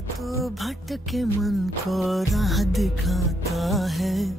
तू भटके मन को राह दिखाता है।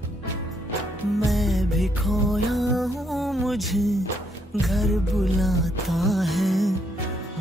मैं भी खोया हूँ मुझे घर बुलाता है।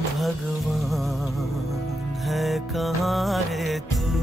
भगवान है कहाँ रे तू?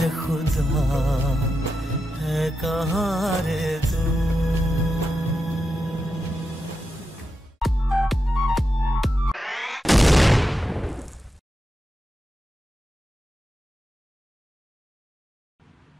है खुदा, है कहाँ रे तू?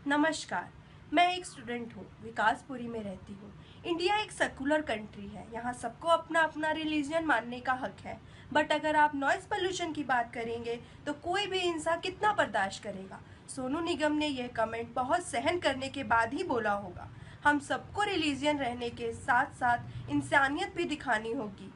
नमस्कार, मैं एक स्टूडेंट हूँ, विकासपुरी में रहती हूँ। इंडिया एक सेकुलर कंट्री है, यहाँ सबको अपना अपना रिलीजन मानने का हक है। बट अगर आप नॉइस पोल्यूशन की बात करेंगे तो कोई भी इंसान कितना बर्दाश्त करेगा? सोनू निगम ने यह कमेंट बहुत सहन करने के बाद ही बोला होगा। हम सबको रिलीजन रहने के साथ साथ इंसानियत भी दिखानी होगी।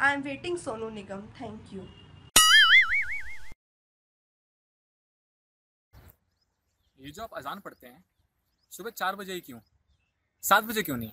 I am waiting Sonu Nigam. Thank you ये जो आप अजान पढ़ते हैं, सुबह चार बजे ही क्यों? सात बजे क्यों नहीं?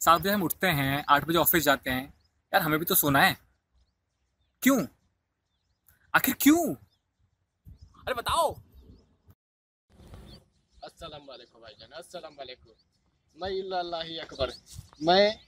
सात बजे हम उठते हैं, आठ बजे ऑफ़िस जाते हैं। यार हमें भी तो सोना है। क्यों? आखिर क्यों? अरे बताओ। अस्सलाम वालेकुम भाईजान अस्सलाम वालेकुम मैं अल्लाह अकबर। मैं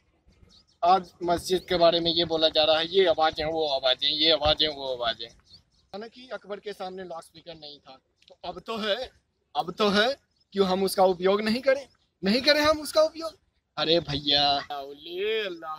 आज मस्जिद के बारे में ये बोला जा रहा है, ये आवाज़ें, वो आवाज़ें, ये आवाज़ें, वो आवाज़ें। हालाँकि अकबर के सामने लाउड स्पीकर नहीं था। तो अब तो है। अब तो है क्यों हम उसका उपयोग नहीं करें। नहीं करें हम उसका उपयोग। अरे भैया, अल्लाह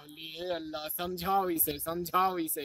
अल्लाह समझाओ इसे समझाओ इसे।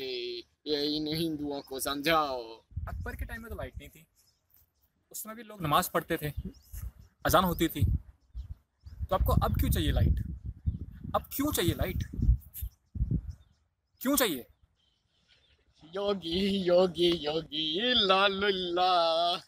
ये इन हिंदुओं को समझाओ। अकबर के टाइम में तो लाइट नहीं थी। उसमें भी लोग नमाज़ पढ़ते थे, अजान होती थी। तो आपको अब क्यों चाहिए लाइट अब क्यों चाहिए लाइट क्यों चाहिए? योगी योगी योगी, लालुल्ला।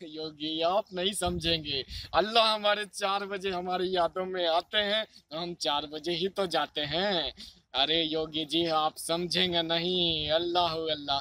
योगी, आप नहीं समझेंगे। अल्लाह हमारे चार बजे हमारी यादों में आते हैं तो हम चार बजे ही तो जाते हैं। अरे योगी जी, आप समझेंगे नहीं। अल्लाह अल्लाह।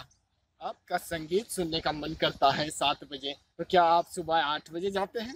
आपका संगीत सुनने का मन करता है सात बजे तो क्या आप सुबह आठ बजे जाते हैं?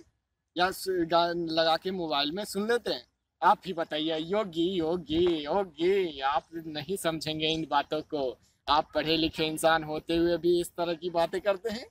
या गान लगा के मोबाइल में सुन लेते हैं? आप ही बताइए, योगी योगी योगी, आप नहीं समझेंगे इन बातों को। आप पढ़े लिखे इंसान होते हुए भी इस तरह की बातें करते हैं?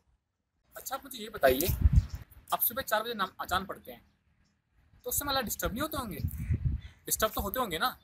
अच्छा आप मुझे ये बताइए आप सुबह चार बजे नाम अचान पढ़ते हैं तो उससे मतलब डिस्टर्ब नहीं होते होंगे? डिस्टर्ब तो होते होंगे ना?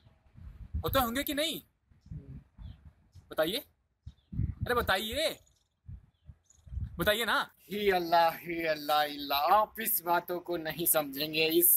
होते होंगे कि नहीं? बताइए। अरे बताइए। बताइए ना। ही अल्लाह ही अल्लाह अल्लाह आप इस बातों को नहीं समझेंगे। इस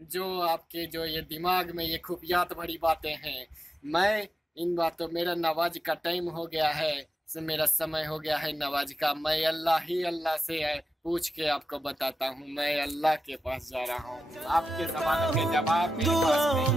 जो आपके जो ये दिमाग में ये खुफियात भरी बातें हैं मैं इन बातों मेरा नवाज़ का टाइम हो गया है से मेरा समय हो गया है नवाज़ का। मैं अल्लाह ही अल्लाह से है पूछ के आपको बताता हूँ मैं अल्लाह के पास जा रहा हूँ। आपके सवालों के जवाब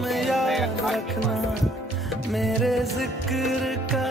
मेरे। रखना ज़िक्र का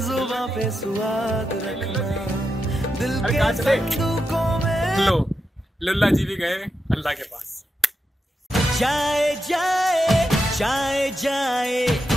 जुबा पे रखना। दिल के कहाँ चले? लो लुल्ला जी भी गए अल्लाह के पास। जाए जाए जाए जाए।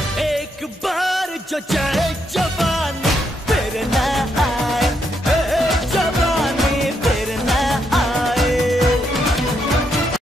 एक बार जो जाए जब